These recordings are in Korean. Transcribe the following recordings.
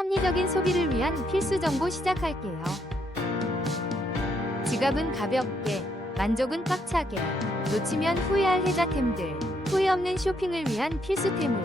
합리적인 소비를 위한 필수 정보 시작할게요. 지갑은 가볍게, 만족은 꽉차게, 놓치면 후회할 혜자템들, 후회 없는 쇼핑을 위한 필수템을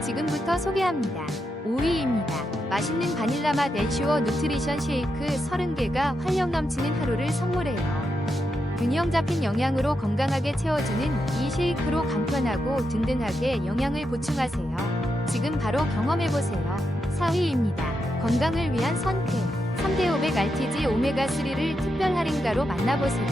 지금부터 소개합니다. 5위입니다. 맛있는 바닐라 맛 엔슈어 누트리션 쉐이크 30개가 활력 넘치는 하루를 선물해요. 균형 잡힌 영양으로 건강하게 채워주는 이 쉐이크로 간편하고 든든하게 영양을 보충하세요. 지금 바로 경험해보세요. 4위입니다. 건강을 위한 선택. 3대 500 RTG 오메가3를 특별 할인가로 만나보세요.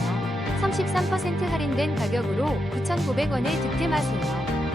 33% 할인된 가격으로 9,900원에 득템하세요.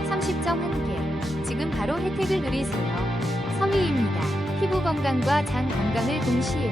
30점 한 개. 지금 바로 혜택을 누리세요. 3위입니다. 피부 건강과 장 건강을 동시에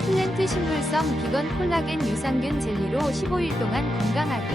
플랜트 식물성 비건 콜라겐 유산균 젤리로 15일 동안 건강하게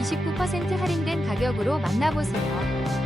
29% 할인된 가격으로 만나보세요.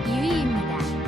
2위입니다.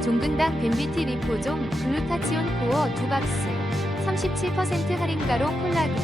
종근당 벤비티 리포종 글루타치온 코어 2박스 37% 할인가로 콜라겐,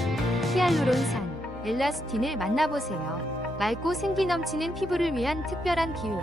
히알루론산, 엘라스틴을 만나보세요. 맑고 생기 넘치는 피부를 위한 특별한 기회.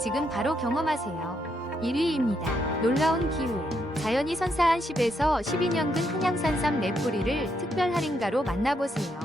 지금 바로 경험하세요. 1위입니다. 놀라운 기회. 자연이 선사한 10에서 12년근 한양산삼 네뿌리를 특별 할인가로 만나보세요.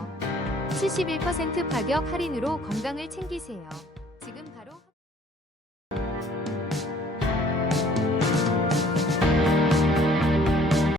71% 파격 할인으로 건강을 챙기세요.